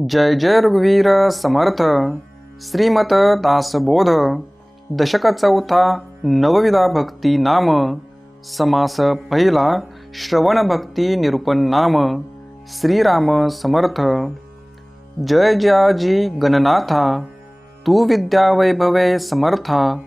जय जय रघुवीर समर्थ. श्रीमत दासबोध. दशक चौथा नवविधा भक्ती नाम. समास पहिला श्रवण भक्ती निरूपण नाम श्रीराम समर्थ. जय जयाजी गणनाथा. तू विद्या वैभवे समर्था.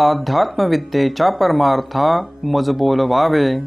अध्यात्मविद्येच्या परमार्था मज बोलवावे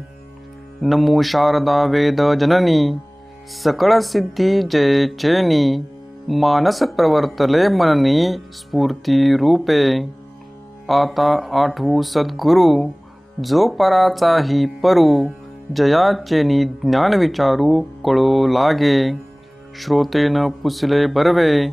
नमो शारदा वेद जननी. सकळ सिद्धी जय चेनी मानस प्रवर्तले मननी स्फूर्ती रूपे. आता आठवू सद्गुरु जो पराचाही परू जयाचेनी ज्ञान विचारू कळो लागे. श्रोतेन पुसले बरवे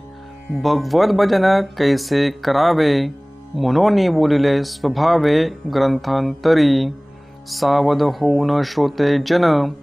भगवत भजन कैसे करावे? म्हणून बोलिले स्वभावे ग्रंथांतरी. सावध होऊन श्रोते जन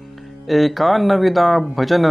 एका नविदा भजन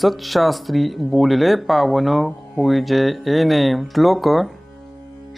सत्शास्त्री बोलिले पावन होईजे येणे श्लोक,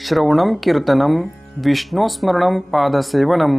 श्रवणं कीर्तनं, विष्णुस्मरणं पादसेवनम्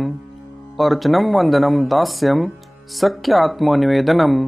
अर्चनं वंदनं दास्यं सख्य आत्मनिवेदनम्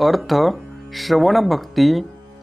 अर्थ श्रवण भक्ती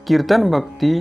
कीर्तन भक्ती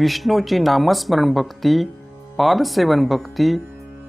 विष्णूची नामस्मरण भक्ती पादसेवन भक्ती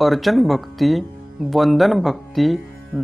अर्चन भक्ती वंदन भक्ती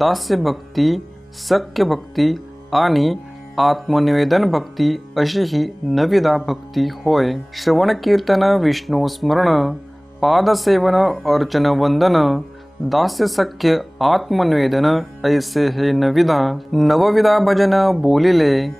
दास्य भक्ती सख्य भक्ती आणि आत्मनिवेदन भक्ती अशी ही नविदा भक्ती होय. श्रवण कीर्तन विष्णू स्मरण पादसेवन अर्चन वंदन दास्य सख्य आत्मनिवेदन ऐसे हे नविदा. नवविदा भजन बोलिले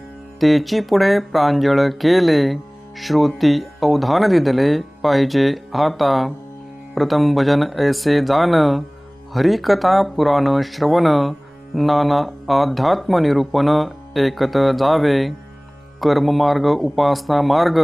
तेची पुढे प्रांजळ केले श्रोती अवधान दिदले पाहिजे आता. प्रथम भजन ऐसे जान हरिकथा पुराण श्रवण नाना आध्यात्मनिरूपण एकत जावे. कर्ममार्ग उपासना मार्ग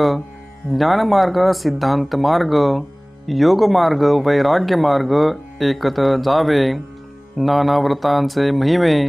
ज्ञानमार्ग सिद्धांत मार्ग योगमार्ग वैराग्य मार्ग एकत जावे. नाना व्रतांचे महिमे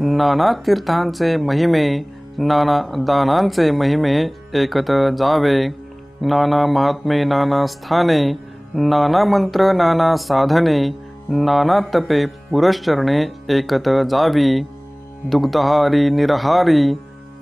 नाना तीर्थांचे महिमे नाना दानांचे महिमे एकत जावे. नाना महात्मे नाना स्थाने नाना मंत्र नाना साधने नाना तपे पुरश्चरणे एकत जावी. दुग्धहारी निरहारी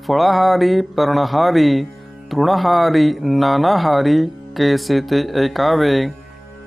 फळाहारी पर्णहारी तृणहारी नानाहारी कैसे ते ऐकावे.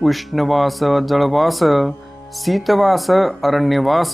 उष्णवास जळवास शीतवास अरण्यवास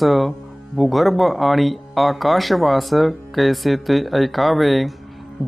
भूगर्भ आणि आकाशवास कैसे ते ऐकावे.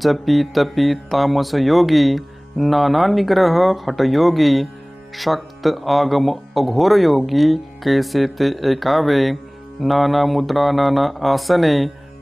जपी तपी तामस योगी नाना निग्रह हटयोगी शक्त आगम अघोर योगी कैसे ते एकावे? नाना मुद्रा नाना आसने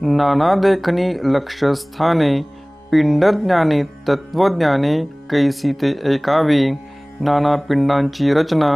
नाना देखणी लक्षस्थाने पिंडज्ञाने तत्वज्ञाने कैसी ते ऐकावी नाना पिंडांची रचना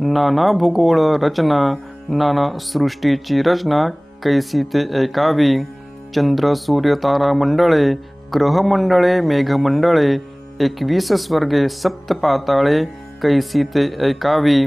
नाना भूगोळ रचना नाना सृष्टीची रचना कैसी ते ऐकावी चंद्र सूर्य तारा मंडळे ग्रहमंडळे मेघमंडळे एकवीस स्वर्गे सप्त पाताळे कैसी ते ऐकावी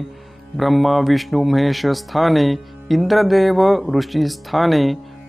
ब्रह्मा विष्णू महेश स्थाने इंद्रदेव ऋषी स्थाने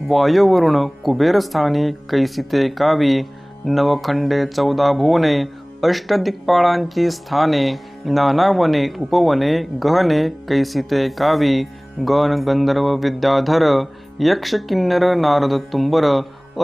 वायुवरुण कुबेर स्थाने कैसी ते ऐकावी नवखंडे चौदा भुवने अष्टदिक्पाळांची स्थाने नानावने उपवने गहने कैसिते कावी गण गंधर्व विद्याधर यक्ष किन्नर नारद तुंबर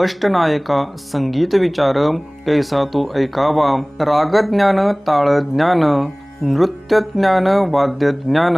अष्टनायका संगीत विचार कैसा तो ऐकावा रागज्ञान ताळज्ञान नृत्यज्ञान वाद्यज्ञान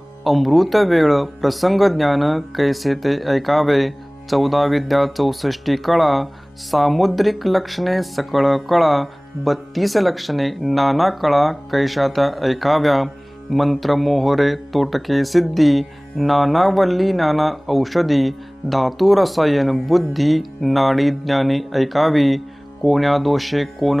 अमृत वेळ प्रसंग ज्ञान कैसे ते ऐकावे? चौदा विद्या चौसष्टी कळा सामुद्रिक लक्षणे सकळ कळा बत्तीस लक्षणे नाना कळा कैशा त्या ऐकाव्या? मंत्र मोहरे तोटके सिद्धी नानावल्ली नाना औषधी धातू रसायन बुद्धी नाडी ज्ञाने ऐकावी? कोण्या दोषे कोण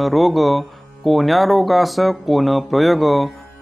रोग? कोण्या रोगास कोण प्रयोग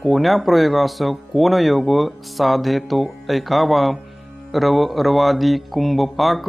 कोण्या प्रयोगास कोण योग साधे तो ऐकावा. रव रवादी कुंभपाक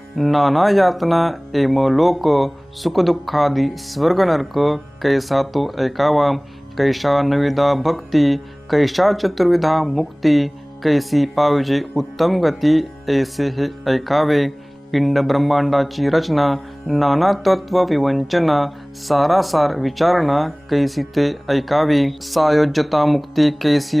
नाना यातना एम लोक सुखदुःखादी स्वर्ग नर्क कैसा तो ऐकावा. कैशा नविदा भक्ती कैशा चतुर्विधा मुक्ती कैसी पावजे उत्तम गती ऐसे हे ऐकावे. पिंड ब्रह्मांडाची रचना नानातत्व विवंचना सारासार विचारणा कैसी ते ऐकावी. सायोज्यता मुक्ती कैसी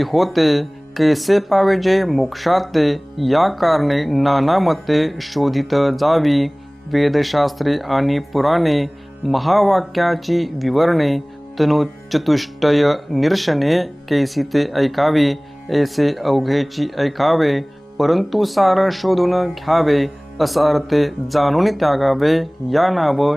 होते कैसे पावेजे मोक्षाते या कारणे नाना मते शोधित जावी. वेदशास्त्रे आणि पुराणे महावाक्याची विवरणे तनुचतुष्टय निरशने कैसी ते ऐकावी. ऐसे अवघेची ऐकावे परंतु सार शोधून घ्यावे. असा अर्थे जाणून त्यागावे. या नाव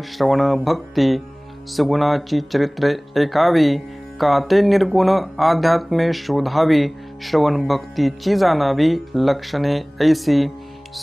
श्रवण भक्ती सुगुणाची चरित्रे ऐकावी. का ते निर्गुण आध्यात्मे शोधावी. श्रवण भक्तीची जाणावी लक्षणे ऐसी.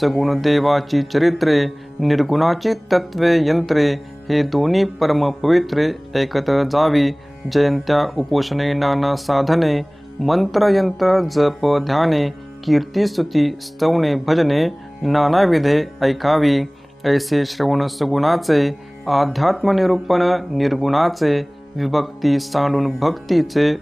सगुण देवाची चरित्रे निर्गुणाची तत्वे यंत्रे हे दोन्ही परम पवित्रे ऐकत जावी. जयंत्या उपोषणे नाना साधने मंत्र यंत्र जप ध्याने कीर्ती स्तुती स्तवणे भजने नानाविधे ऐकावी. ऐसे श्रवण सगुणाचे आध्यात्मनिरूपण निर्गुणाचे विभक्ती सांडून भक्तीचे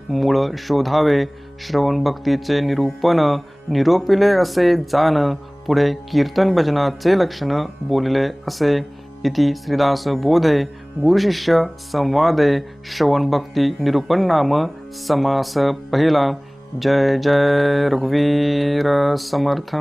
मूळ शोधावे. श्रवण भक्तीचे निरूपण निरोपिले असे जाण पुढे कीर्तन भजनाचे लक्षण बोलले असे. इति श्रीदास बोधे गुरुशिष्य संवादे श्रवण भक्ती निरूपण नाम समास पहिला. जय जय रघुवीर समर्थ।